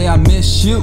say I miss you,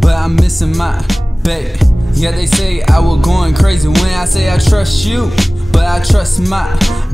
but I'm missing my bet. Yeah, they say I was going crazy when I say I trust you, but I trust my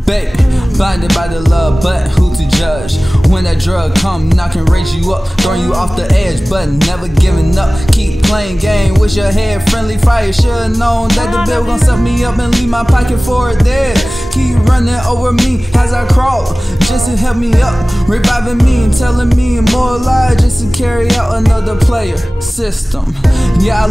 babe. Blinded by the love, but who to judge? When that drug come knocking, raise you up, throwing you off the edge, but never giving up. Keep playing game with your head, friendly fire. Should've known that the bill gon' suck me up and leave my pocket for it dead. Keep running over me as I crawl, just to help me up, reviving me and telling me more lies just to carry out another player system. Yeah, I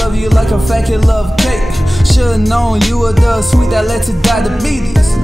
love you like a fat love cake. Should've known you were the sweet that led to diabetes.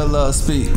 Your love speak?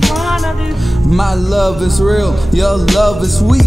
My love is real, your love is weak.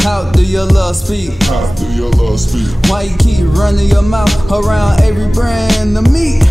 How do your love speak? How do your love speak? Why you keep running your mouth around every brand of meat?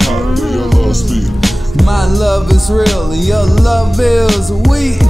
How do your love speak? My love is real, your love is weak.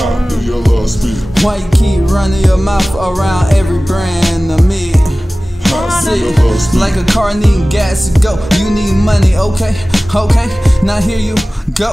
How do your love speak? Why you keep running your mouth around every brand like a car needing gas to go. You need money, okay, okay. Now here you go.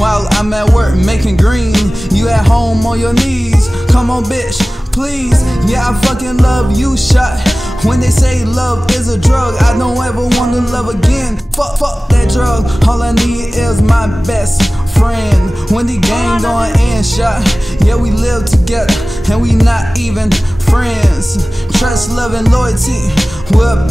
While I'm at work making green, you at home on your knees. Come on, bitch, please. Yeah, I fucking love you, shot. When they say love is a drug, I don't ever wanna love again. Fuck, fuck that drug. All I need is my best friend. When the game going in, shot. Yeah, we live together, and we not even friends. Trust, love, and loyalty will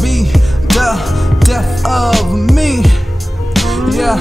be of me. Yeah.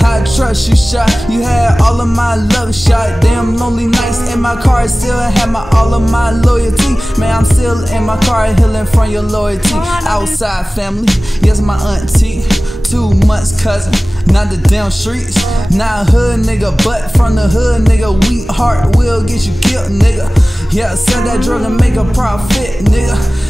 I trust you, shot. You had all of my love, shot. Damn lonely nights in my car, still had my all of my loyalty. Man, I'm still in my car, healing from your loyalty. Outside family, yes, my auntie. Two months cousin, not the damn streets. Not a hood nigga, but from the hood nigga, weak heart will get you killed, nigga. Yeah, sell that drug and make a profit, nigga.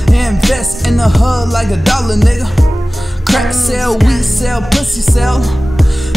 Invest in the hood like a dollar, nigga. Pussy sell.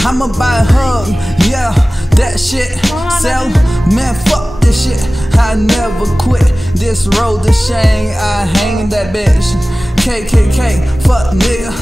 I'ma buy a hug, yeah, that shit sell. Man, fuck this shit. I never quit this road to shame. I hang that bitch. KKK, fuck nigga.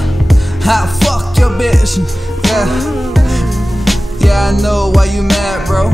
I fuck your bitch, yeah. Yeah, I know why you mad, bro.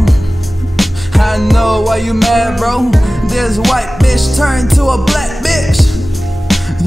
I know why you mad, bro. This white bitch turned to a black bitch.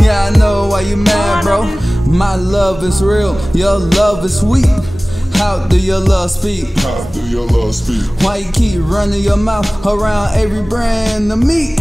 Yeah, I know why you mad, bro. My love is real, your love is weak. How do your love speak? How do your love speak? Why you keep running your mouth around every brand of meat?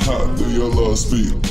How do your love speak?